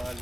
Ini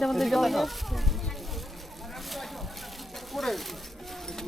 Dari Bali.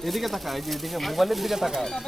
Jadi kita kaya, jadi kita mau balik kita kaya.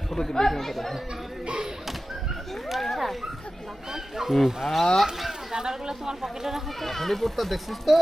Photo তুলি রাডারগুলো তোমার পকেটে রাখো তো হলিপুরটা দেখছিস তো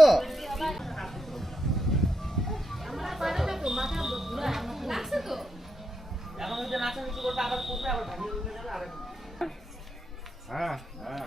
হ্যাঁ হ্যাঁ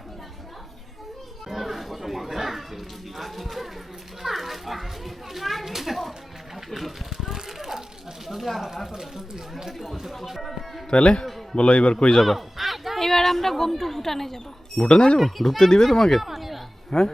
তাহলে বলো এবার কই যাবা? এবার আমরা গোমটু ভুটানে যাব। ভুটানে যাব? ঢুকতে দিবে তোমাকে? হ্যাঁ?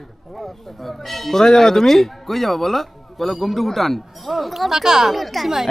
কোথায় যাবা তুমি? কই যাবা বলো? বলো গোমটু ভুটান।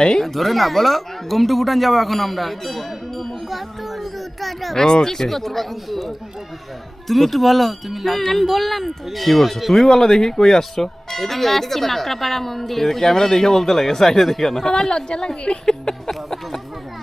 এই? ধরে না বলো গোমটু ভুটান যাব এখন আমরা। তুমি একটু বলো তুমি আমি বললাম তো। কি বলছো? তুমি বলো দেখি কই আসছো। আমরা আসছি মাকড়াপাড়া মন্দিরে ক্যামেরা দেখে বলতে লাগে সাইডে দেখে না। আমার লজ্জা লাগে।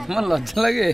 আমার লজ্জা লাগে।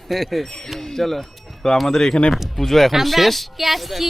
চলো। তো আমাদের এখানে পুজো এখন শেষ। আসছি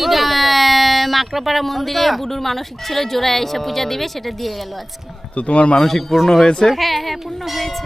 মাকড়াপাড়া মন্দিরে। বুডুর মানসিক ছিল জোড়া এসে পূজা দিবে সেটা দিয়ে গেল আজকে। তো তোমার মানসিক পূর্ণ হয়েছে? হ্যাঁ হ্যাঁ পূর্ণ হয়েছে।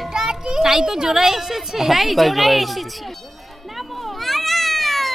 তাই তো জোড়া এসেছে। তাই তাই জোড়া জোড়ায় এসেছি।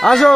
আসো।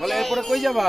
বলো এরপরে কই যাবা?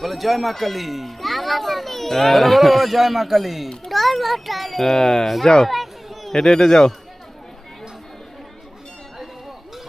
বলো জয় মা কালী। হ্যাঁ, জয় মা কালী। হ্যাঁ যাও। হেঁটে হেঁটে যাও।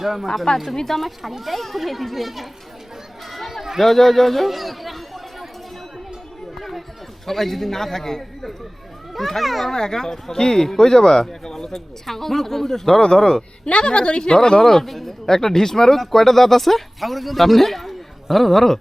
জয় মা পাপা তুমি তো আমার শাড়িটাই খুলে দিবে। যাও যাও যাও যাও। সবাই যদি না থাকে কি? কই যাবা? ধরো ধরো। না বাবা ধরিস না ধরো ধরো। একটা ঢিস মারুক কয়টা দাঁত আছে? সামনে? ধরো ধরো।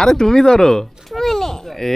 আরে তুমি ধরো।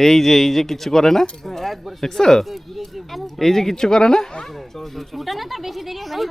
এই যে এই যে কিচ্ছু করে না? দেখছ? এই যে কিচ্ছু করে না? ভুটানে তো বেশি দেরি হবে না,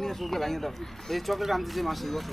নিয়ে সুকে ভেঙে দাও। এই চকলেট আনতেছে মাসি বসো।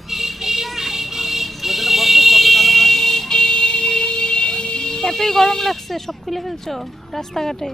এতই গরম লাগছে সব খুলে ফেলছো রাস্তাঘাটে।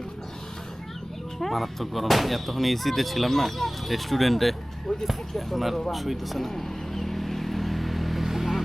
মারাত্মক গরম। এতক্ষণ এসিতে ছিলাম না রেস্টুরেন্টে এখন আর শুইতেছে না।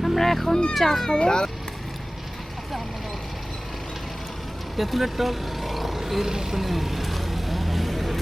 আমরা এখন চা খাব। তেঁতুলের টক এর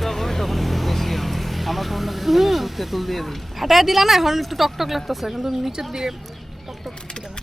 তখন একটু বেশি আমার শুধু তেঁতুল দিয়ে দিই। ফাটায় দিলা না এখন একটু টক টক লাগতেছে কিন্তু নিচের দিয়ে টক টক ছিল না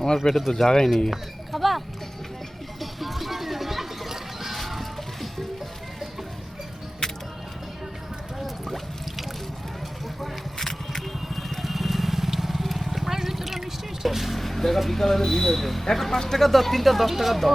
আমার পেটে তো জায়গাই নেই। খাবা? পাঁচ টাকা দাও তিনটা দশ টাকা দাও।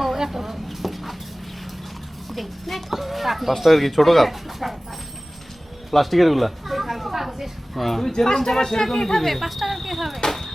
পাঁচ। টাকার কি? ছোটো কাপ? প্লাস্টিকেরগুলা? হ্যাঁ তুমি যেরকম যাবা সেরকম খাবে?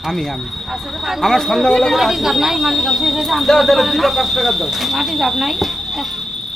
আমি আমি। আমার সন্ধ্যাবেলা দাও দাও দুটো পাঁচ টাকা দাও।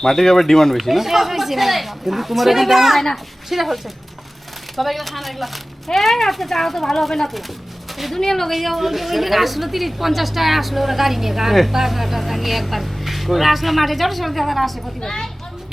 মাটির কাপের ডিমান্ড বেশি না? কিন্তু তোমার এখানে দাম ছিঁড়ে ফেলছে। সবাই এগুলো খান এগুলো। হ্যাঁ আজকে তাও তো ভালো হবে না তো। এই দুনিয়ার লোক এই ওই যে- আসলো তিরিশ পঞ্চাশ টাকা আসলো ওরা গাড়ি নিয়ে গাড়ি টাকা নিয়ে একবার। ওরা আসলো মাঠে জড়ো সড়ো আসে প্রতিবার।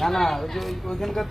না না ওই যে ওই- ওইখানকার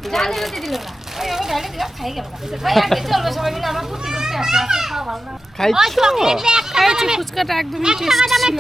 ফুচকাটা।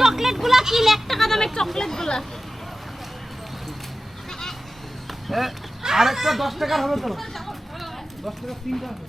চকলেটগুলা কি এক টাকা দামের চকলেটগুলা আরেকটা দশ টাকার হবে তো। দশ টাকা তিনটা হবে।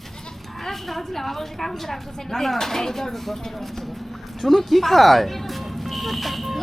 চুনু কি খায়?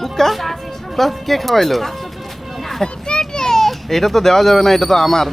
বুকা কে খাওয়াইলো? এটা তো দেওয়া যাবে না এটা তো আমার।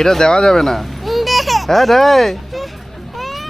এটা দেওয়া যাবে না। হ্যাঁ রে।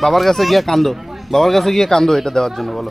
বাবার কাছে গিয়ে কান্দো। বাবার কাছে গিয়ে কান্দো এটা দেওয়ার জন্য বলো।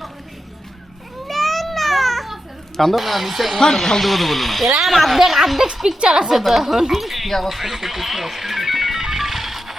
কান্দো না নিচে ফালতু কথা বলো না। এরম অর্ধেক অর্ধেক পিকচার আছে তো। এখন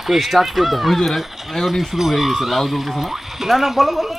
তো স্টার্ট করে। দাও ওই যে রেকর্ডিং শুরু হয়ে গেছে লাউ জ্বলতেছে না? না না বলো বলো।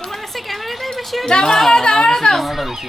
তোমার কাছে ক্যামেরাটাই বেশি ক্যামেরাটা বেশি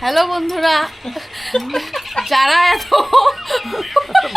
হ্যালো বন্ধুরা। যারা এত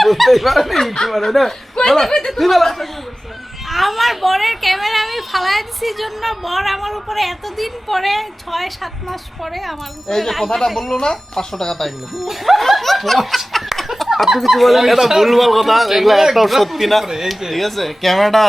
বলতেই পারো না? ইউটিউবার না বলো? তুই বলো আমার বরের ক্যামেরা আমি ফালাই দিছি জন্য বর আমার উপরে এতদিন পরে ছয় সাত মাস পরে আমার এই যে কথাটা বলল না পাঁচশো টাকা টাইম আপনি কিছু বলেন? এটা ভুলভাল কথা এগুলো একটাও সত্যি না। ঠিক আছে ক্যামেরাটা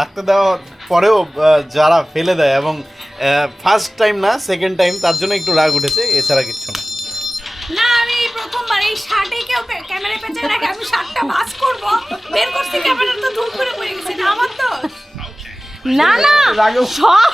রাখতে দেওয়ার পরেও যারা ফেলে দেয় এবং ফার্স্ট টাইম না সেকেন্ড টাইম তার জন্য একটু রাগ উঠেছে এছাড়া কিচ্ছু না। না আমি প্রথমবার এই শার্টে কেউ ক্যামেরা পেঁচে রাখে আমি শার্টটা ভাস করব। বের করছি ক্যামেরা তো ধুম করে পড়ে গেছে না আমার তো না না সব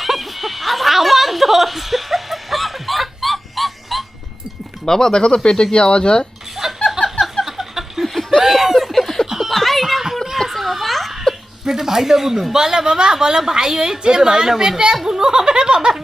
আমার দোষ। বাবা দেখো তো পেটে কি আওয়াজ হয় ভাই না বুনু আছে বাবা পেটে ভাই না বুনু। বলো বাবা বলো ভাই হয়েছে পেটে মার পেটে বুনু হবে বাবার